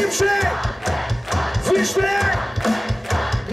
ліпший, вийшли,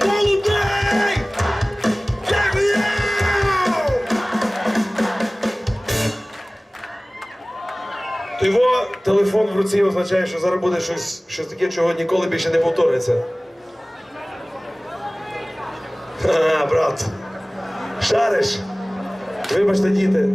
молодий, дякую! Телефон в руці означає, що зараз буде щось, щось таке, чого ніколи більше не повториться. Ха, брат. Шариш. Вибачте, діти.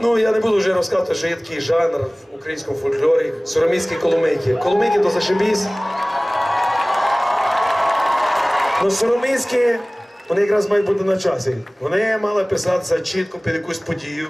Ну, я не буду вже розказувати, що є такий жанр в українському фольклорі. Сороміські коломийки. Коломийки то зашибісь. Ну, сороміські, вони якраз мають бути на часі. Вони мали писатися чітко під якусь подію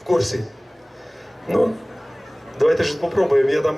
в курсі. Ну, давайте ж попробуємо. Я там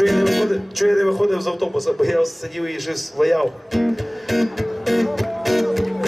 виходив, чую, не виходив з автобуса, бо я сидів і щось.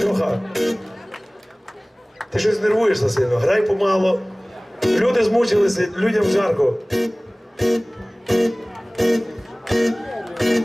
Льоха, ти щось нервуєшся сильно, грай помало. Люди змучилися, людям жарко.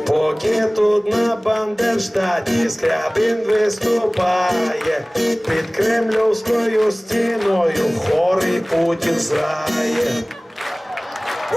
Поки тут на Бандерштаті Скрябін виступає, під кремлівською стіною хорий Путін зрає.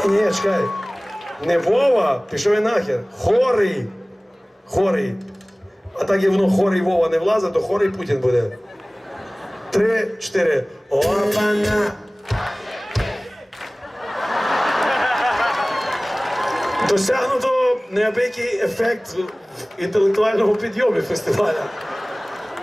Ні, чекай. Не Вова, пішов і нахер. Хорий. Хорий. А так як воно хорий Вова не влазить, то хорий Путін буде. Три, чотири. Опана. Досягнуто неабиякий ефект в інтелектуальному підйомі фестиваля.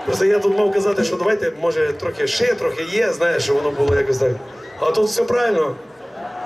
Просто я тут мав казати, що давайте, може, трохи ще, трохи є, знаєш, що воно було якось так. А тут все правильно.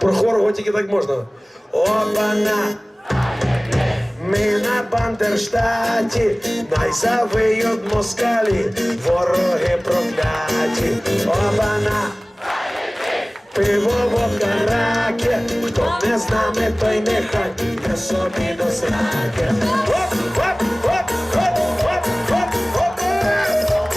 Про хорого тільки так можна. Опана! Ми на Бандерштаті, найзавиють москалі, вороги прокляті. Опана! Пиво, водка, раки, хто не з нами, той нехай не собі до сраки.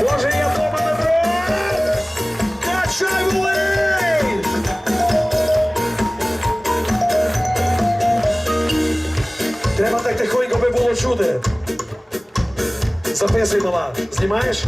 Боже, я дома на! Качай влей! Треба так тихонько би було чути. Записуй, мала. Знімаєш?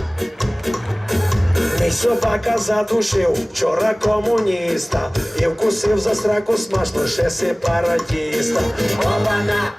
Мій собака задушив вчора комуніста і вкусив за сраку смачно ще сепаратіста. Обана!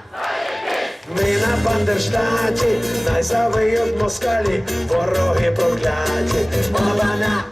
Ми на Бандерштаті, найзавиють москалі, вороги прокляті. Обана!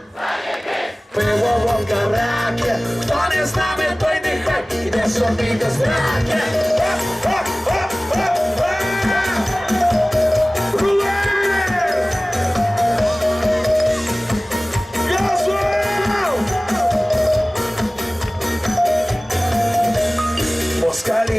Пиво, водка, раки, хто не з нами, той нехай іде собі до зраки.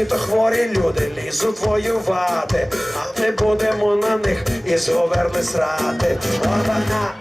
То хворі люди лізуть воювати, а ми будемо на них і зговерли срати. Обана!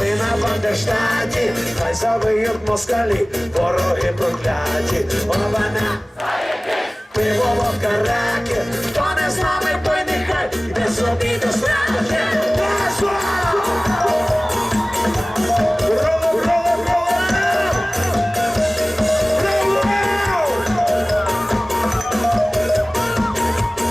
Ми на Бандерштаті, хай завиють москалі, вороги прокляті. Обана!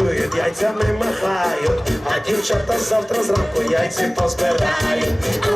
Танцюють, яйцями махають, а дівчата завтра зранку яйці позбирають. А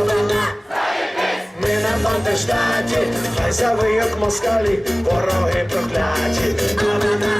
ми на Бандерштаті, хай завиють москалі, вороги прокляті. А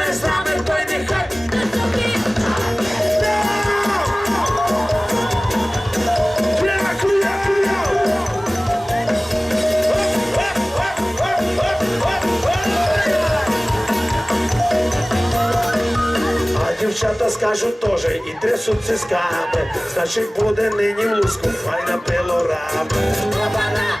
дівчата скажуть і трясуть цисками, значить буде нині в луску файна пилорами. Лабана!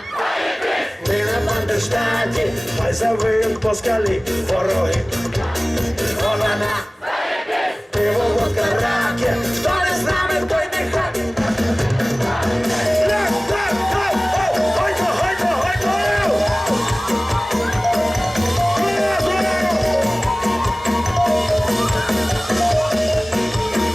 Ми на Бандерштаті, хай завиють москалі, вороги.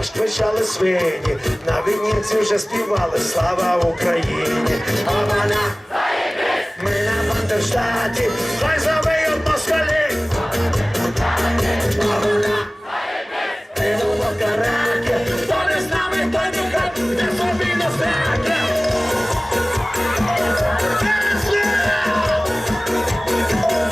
Аж кричали свині. На Вінниці вже співали Слава Україні! А ми на Бандерштаті, хай завиють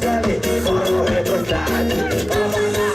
феті, обана.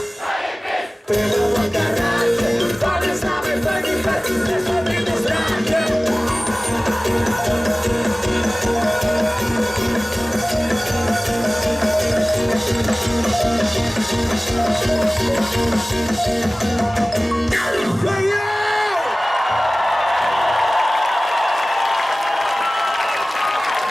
Пиво в гаражі, вони з нами феті, феті, не смотри, не зраді.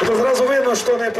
Это сразу видно, что не